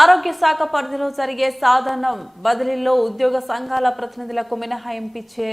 ఆరోగ్య శాఖ పరిధిలో జరిగే సాధారణ బదిలీల్లో ఉద్యోగ సంఘాల ప్రతినిధులకు మినహాయింపిచ్చే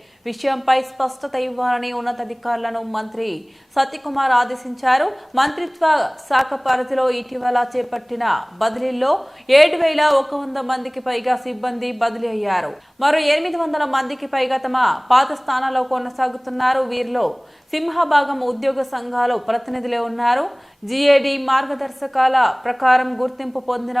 విషయంపై స్పష్టత ఇవ్వాలని ఉన్నతాధికారులను మంత్రి సత్యకుమార్ ఆదేశించారు. మంత్రిత్వ శాఖ పరిధిలో ఇటీవల చేపట్టిన బదిలీల్లో ఏడు వేల ఒక వంద మందికి పైగా సిబ్బంది బదిలీ అయ్యారు. మరో ఎనిమిది వందల మందికి పైగా తమ పాత స్థానాల్లో కొనసాగుతున్నారు. వీరిలో సింహభాగం ఉద్యోగ సంఘాలు ప్రతినిధులే ఉన్నారు. జిఏడి మార్గదర్శకాల ప్రకారం గుర్తింపు పొందిన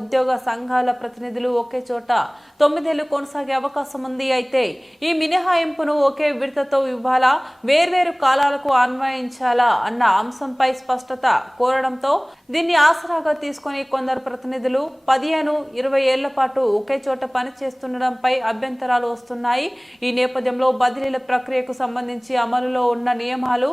ఉద్యోగ సంఘాల ప్రతినిధులు ఒకే చోట తొమ్మిదేళ్ళు కొనసాగే అవకాశం ఉంది. అయితే ఈ మినహాయింపును ఒకే విడతతో ఇవ్వాలా? వేర్వేరు కాలాలకు అన్వయించాలా? అన్న అంశంపై స్పష్టత కోరడంతో దీన్ని ఆసరాగా తీసుకొని కొందరు ప్రతినిధులు పదిహేను ఇరవై ఏళ్ళ పాటు ఒకే చోట పనిచేస్తుండడంపై అభ్యంతరాలు వస్తున్నాయి. ఈ నేపథ్యంలో బదిలీల ప్రక్రియకు సంబంధించి అమలులో ఉన్న నియమాలు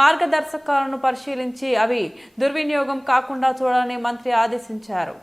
మార్గదర్శకాలను పరిశీలించి అవి దుర్వినియోగం కాకుండా చూడాలని మంత్రి ఆదేశించారు.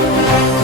Música